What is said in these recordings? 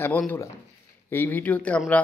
হ্যাঁ বন্ধুরা, এই ভিডিওতে আমরা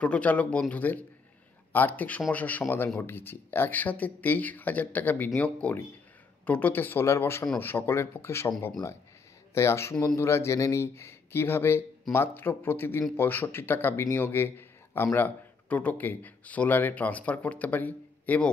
টোটো চালক বন্ধুদের আর্থিক সমস্যার সমাধান ঘটিয়েছি। একসাথে তেইশ হাজার টাকা বিনিয়োগ করে টোটোতে সোলার বসানো সকলের পক্ষে সম্ভব নয়। তাই আসুন বন্ধুরা, জেনে নিই কীভাবে মাত্র প্রতিদিন পঁয়ষট্টি টাকা বিনিয়োগে আমরা টোটোকে সোলারে ট্রান্সফার করতে পারি এবং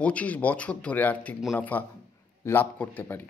পঁচিশ বছর ধরে আর্থিক মুনাফা লাভ করতে পারি।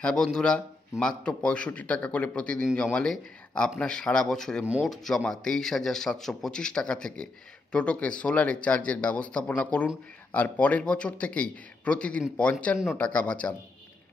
হ্যাঁ বন্ধুরা মাত্র পঁয়ষট্টি টাকা করে প্রতিদিন জমালে আপনার সারা বছরে মোট জমা তেইশ হাজার সাতশো পঁচিশ টাকা থেকে টোটোকে সোলারে চার্জের ব্যবস্থাপনা করুন আর পরের বছর থেকেই প্রতিদিন পঞ্চান্ন টাকা বাঁচান।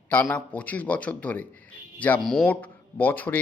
টানা পঁচিশ বছর ধরে যা মোট বছরে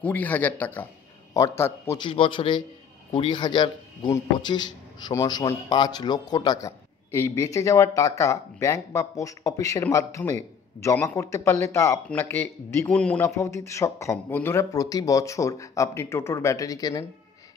কুড়ি হাজার টাকা। অর্থাৎ পঁচিশ বছরে কুড়ি হাজার গুণ পঁচিশ সমান সমান পাঁচ লক্ষ টাকা। এই বেঁচে যাওয়া টাকা ব্যাংক বা পোস্ট অফিসের মাধ্যমে জমা করতে পারলে তা আপনাকে দ্বিগুণ মুনাফাও দিতে সক্ষম। বন্ধুরা, প্রতি বছর আপনি টোটোর ব্যাটারি কেনেন।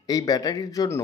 এই ব্যাটারির জন্য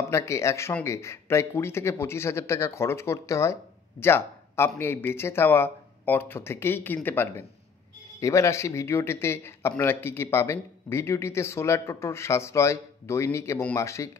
আপনাকে একসঙ্গে প্রায় কুড়ি থেকে পঁচিশ হাজার টাকা খরচ করতে হয়, যা আপনি এই বেঁচে যাওয়া অর্থ থেকেই কিনতে পারবেন। এবার আসি ভিডিওটিতে আপনারা কি কি পাবেন। ভিডিওটিতে সোলার টোটোর সাশ্রয়, দৈনিক এবং মাসিক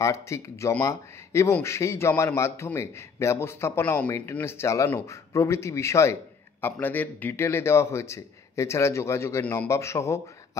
আর্থিক জমা এবং সেই জমার মাধ্যমে ব্যবস্থাপনা ও মেনটেন্যান্স চালানো প্রভৃতি বিষয়ে আপনাদের ডিটেলে দেওয়া হয়েছে। এছাড়া যোগাযোগের নম্বর সহ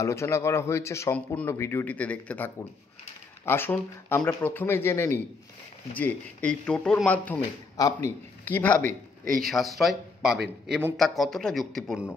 আলোচনা করা হয়েছে সম্পূর্ণ ভিডিওটিতে দেখতে থাকুন। আসুন, আমরা প্রথমে জেনে নিই যে এই টোটোর মাধ্যমে আপনি কীভাবে এই সাশ্রয় পাবেন এবং তা কতটা যুক্তিপূর্ণ।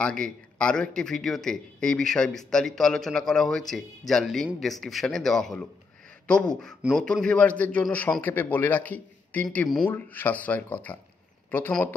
আগে আরও একটি ভিডিওতে এই বিষয়ে বিস্তারিত আলোচনা করা হয়েছে, যার লিঙ্ক ডেসক্রিপশানে দেওয়া হলো। তবু নতুন ভিউয়ার্সদের জন্য সংক্ষেপে বলে রাখি, তিনটি মূল সাশ্রয়ের কথা। প্রথমত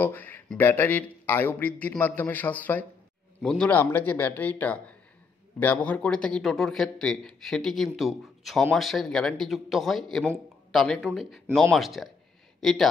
ব্যাটারির আয়ু বৃদ্ধির মাধ্যমে সাশ্রয়। বন্ধুরা, আমরা যে ব্যাটারিটা ব্যবহার করে থাকি টোটোর ক্ষেত্রে, সেটি কিন্তু ছ মাসের গ্যারান্টিযুক্ত হয় এবং টানে টুনে ন মাস যায়। এটা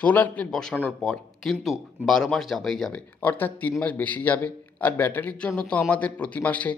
সোলার প্লেট বসানোর পর কিন্তু বারো মাস যাবেই যাবে, অর্থাৎ তিন মাস বেশি যাবে। আর ব্যাটারির জন্য তো আমাদের প্রতি মাসে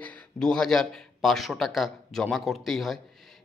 দু হাজার পাঁচশো টাকা জমা করতেই হয়।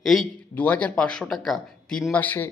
এই দু হাজার পাঁচশো টাকা তিন মাসে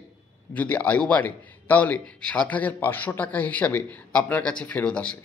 যদি আয়ু বাড়ে তাহলে সাত হাজার পাঁচশো টাকা হিসাবে আপনার কাছে ফেরত আসে।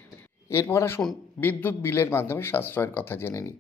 এরপর আসুন বিদ্যুৎ বিলের মাধ্যমে সাশ্রয়ের কথা জেনে নিই।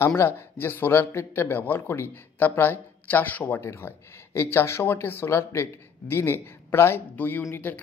আমরা যে সোলার প্লেটটা ব্যবহার করি, তা প্রায় চারশো ওয়াটের হয়। এই চারশো ওয়াটের সোলার প্লেট দিনে প্রায় দুই ইউনিটের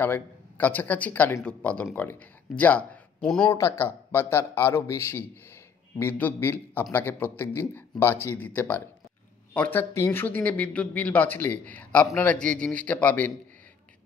কাছাকাছি কারেন্ট উৎপাদন করে, যা পনেরো টাকা বা তার আরও বেশি বিদ্যুৎ বিল আপনাকে প্রত্যেক দিন বাঁচিয়ে দিতে পারে। অর্থাৎ তিনশো দিনে বিদ্যুৎ বিল বাঁচলে আপনারা যে জিনিসটা পাবেন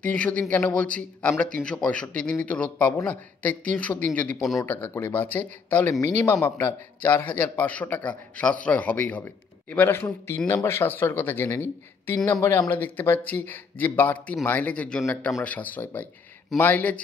তিনশো দিন কেন বলছি? আমরা তিনশো পঁয়ষট্টি দিনই তো রোদ পাবো না, তাই তিনশো দিন যদি পনেরো টাকা করে বাঁচে, তাহলে মিনিমাম আপনার চার হাজার পাঁচশো টাকা সাশ্রয় হবেই হবে। এবার আসুন তিন নম্বর সাশ্রয়ের কথা জেনে নিই। তিন নম্বরে আমরা দেখতে পাচ্ছি যে বাড়তি মাইলেজের জন্য একটা আমরা সাশ্রয় পাই। মাইলেজ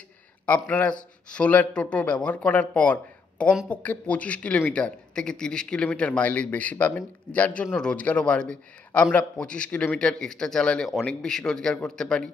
আপনারা সোলার টোটো ব্যবহার করার পর কমপক্ষে পঁচিশ কিলোমিটার থেকে তিরিশ কিলোমিটার মাইলেজ বেশি পাবেন, যার জন্য রোজগারও বাড়বে। আমরা পঁচিশ কিলোমিটার এক্সট্রা চালালে অনেক বেশি রোজগার করতে পারি।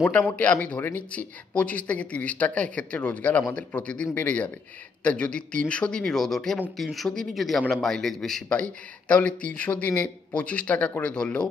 মোটামুটি আমি ধরে নিচ্ছি, পঁচিশ থেকে তিরিশ টাকা এক্ষেত্রে রোজগার আমাদের প্রতিদিন বেড়ে যাবে। তা যদি তিনশো দিনই রোদ ওঠে এবং তিনশো দিনই যদি আমরা মাইলেজ বেশি পাই, তাহলে তিনশো দিনে পঁচিশ টাকা করে ধরলেও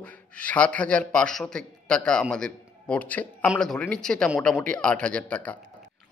সাত হাজার পাঁচশো টাকা আমাদের পড়ছে। আমরা ধরে নিচ্ছি এটা মোটামুটি আট হাজার টাকা।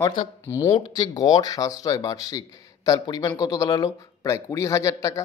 অর্থাৎ মোট যে গড় সাশ্রয় বার্ষিক তার পরিমাণ কত দাঁড়াল? প্রায় কুড়ি হাজার টাকা।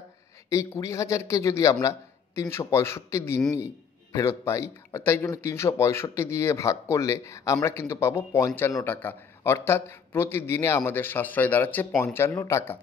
এই কুড়ি হাজারকে যদি আমরা তিনশো পঁয়ষট্টি দিনই ফেরত পাই, আর তাই জন্য তিনশো পঁয়ষট্টি দিয়ে ভাগ করলে আমরা কিন্তু পাবো পঞ্চান্ন টাকা। অর্থাৎ প্রতিদিনে আমাদের সাশ্রয় দাঁড়াচ্ছে পঞ্চান্ন টাকা।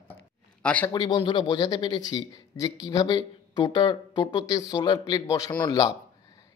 আশা করি বন্ধুরা বোঝাতে পেরেছি যে কীভাবে টোটো, টোটোতে সোলার প্লেট বসানোর লাভ।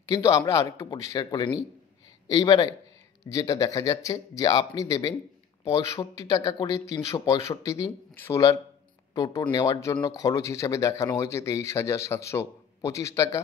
কিন্তু আমরা আরেকটু পরিষ্কার করে নিই। এইবারে যেটা দেখা যাচ্ছে যে আপনি দেবেন পঁয়ষট্টি টাকা করে তিনশো পঁয়ষট্টি দিন। সোলার টোটো নেওয়ার জন্য খরচ হিসাবে দেখানো হয়েছে তেইশ হাজার সাতশো পঁচিশ টাকা।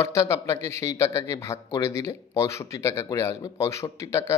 অর্থাৎ আপনাকে সেই টাকাকে ভাগ করে দিলে পঁয়ষট্টি টাকা করে আসবে। পঁয়ষট্টি টাকা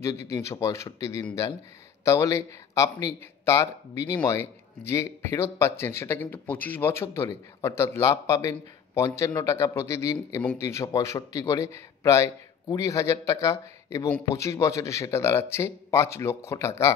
যদি তিনশো পঁয়ষট্টি দিন দেন, তাহলে আপনি তার বিনিময়ে যে ফেরত পাচ্ছেন সেটা কিন্তু পঁচিশ বছর ধরে, অর্থাৎ লাভ পাবেন পঞ্চান্ন টাকা প্রতিদিন এবং তিনশো পঁয়ষট্টি করে প্রায় কুড়ি হাজার টাকা। এবং পঁচিশ বছরে সেটা দাঁড়াচ্ছে পাঁচ লক্ষ টাকা।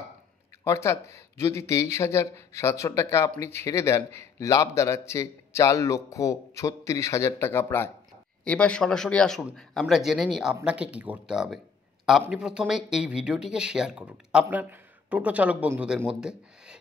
অর্থাৎ যদি তেইশ হাজার সাতশো টাকা আপনি ছেড়ে দেন, লাভ দাঁড়াচ্ছে চার লক্ষ ছত্রিশ হাজার টাকা প্রায়। এবার সরাসরি আসুন, আমরা জেনে নিই আপনাকে কি করতে হবে। আপনি প্রথমে এই ভিডিওটিকে শেয়ার করুন আপনার টোটো চালক বন্ধুদের মধ্যে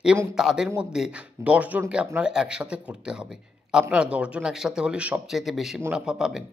এবং তাদের মধ্যে দশজনকে আপনার একসাথে করতে হবে। আপনারা দশজন একসাথে হলে সবচাইতে বেশি মুনাফা পাবেন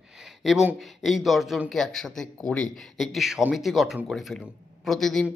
এবং এই দশজনকে একসাথে করে একটি সমিতি গঠন করে ফেলুন। প্রতিদিন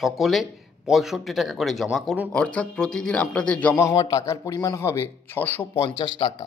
সকলে পঁয়ষট্টি টাকা করে জমা করুন। অর্থাৎ প্রতিদিন আপনাদের জমা হওয়া টাকার পরিমাণ হবে ছশো পঞ্চাশ টাকা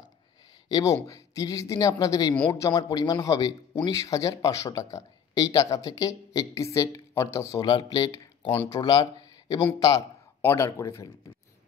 এবং তিরিশ দিনে আপনাদের এই মোট জমার পরিমাণ হবে উনিশ হাজার পাঁচশো টাকা। এই টাকা থেকে একটি সেট, অর্থাৎ সোলার প্লেট, কন্ট্রোলার এবং তার অর্ডার করে ফেলুন।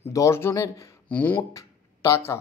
দশজনের মোট টাকা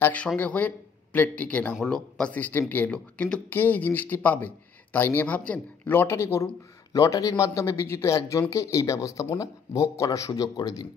একসঙ্গে হয়ে প্লেটটি কেনা হলো বা সিস্টেমটি এলো। কিন্তু কে এই জিনিসটি পাবে? তাই নিয়ে ভাবছেন, লটারি করুন। লটারির মাধ্যমে বিজিত একজনকে এই ব্যবস্থাপনা ভোগ করার সুযোগ করে দিন।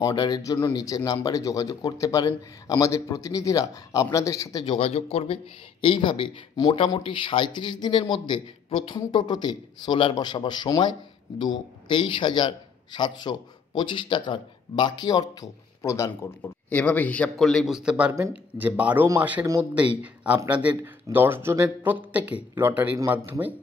অর্ডারের জন্য নিচের নাম্বারে যোগাযোগ করতে পারেন। আমাদের প্রতিনিধিরা আপনাদের সাথে যোগাযোগ করবে। এইভাবে মোটামুটি সাঁত্রিশ দিনের মধ্যে প্রথম টোটোতে সোলার বসাবার সময় দু তেইশ হাজার সাতশো পঁচিশ টাকার বাকি অর্থ প্রদান করব। এভাবে হিসাব করলেই বুঝতে পারবেন যে বারো মাসের মধ্যেই আপনাদের দশজনের প্রত্যেকে লটারির মাধ্যমে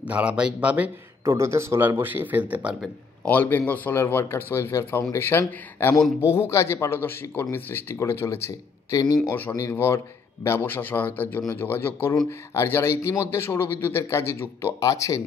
ধারাবাহিকভাবে টোটোতে সোলার বসিয়ে ফেলতে পারবেন। All Bengal solar workers welfare foundation এমন বহু কাজে পারদর্শী কর্মী সৃষ্টি করে চলেছে। ট্রেনিং ও স্বনির্ভর ব্যবসা সহায়তার জন্য যোগাযোগ করুন। আর যারা ইতিমধ্যে সৌরবিদ্যুতের কাজে যুক্ত আছেন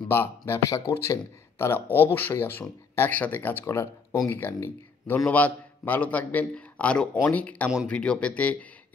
বা ব্যবসা করছেন, তারা অবশ্যই আসুন। একসাথে কাজ করার অঙ্গীকার নিই ধন্যবাদ। ভালো থাকবেন। আরও অনেক এমন ভিডিও পেতে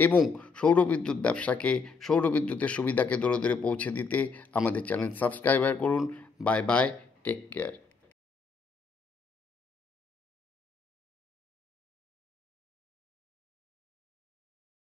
এবং সৌরবিদ্যুৎ ব্যবসাকে সৌরবিদ্যুতের সুবিধাকে দূরে দূরে পৌঁছে দিতে আমাদের চ্যানেল সাবস্ক্রাইবার করুন। Bye bye, take care.